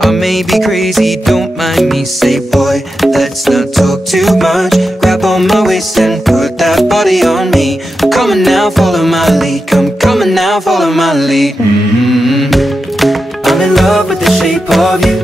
I may be crazy, don't mind me. Say, boy, let's not talk too much. Grab on my waist and put that body on me. Come on now, follow my lead. Come, on now, follow my lead. Mm-hmm. I'm in love with the shape of you.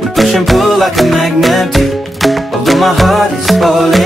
We push and pull like a magnet do. Although my heart is falling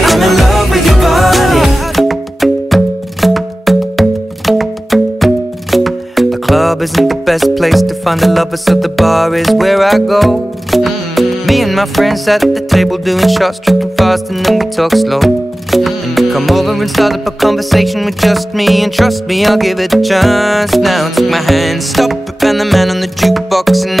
Isn't the best place to find a lover, so the bar is where I go. Mm. Me and my friends at the table doing shots, tripping fast, and then we talk slow. And you come over and start up a conversation with just me, and trust me, I'll give it a chance. Now take my hand, stop it, and the man on the jukebox, and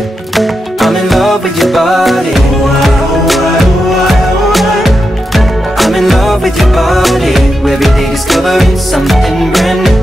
Body. Every day discovering something brand new.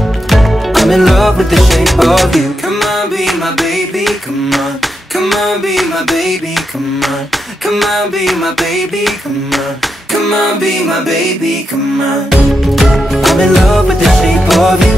I'm in love with the shape of you. Come on, be my baby. Come on. Come on, be my baby. Come on. Come on, be my baby. Come on. Come on, be my baby. Come on. I'm in love with the shape of you.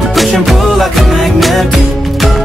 We push and pull like a magnet do.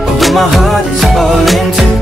Although my heart is falling too.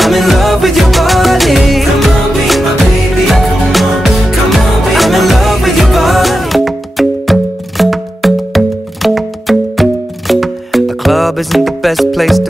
I'm in love with your body.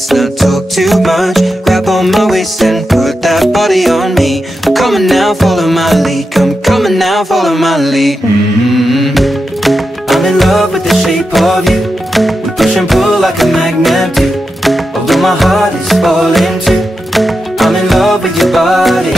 let's not talk too much. Grab on my waist and put that body on me. Come on now, follow my lead. Come, on now, follow my lead. Mm-hmm. I'm in love with the shape of you. We push and pull like a magnet do. Although my heart is falling too. I'm in love with your body.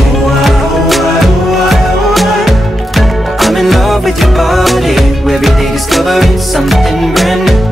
I'm in love with your body. Every day discovering something brand new.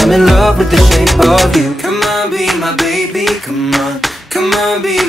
I'm in love with the shape of you.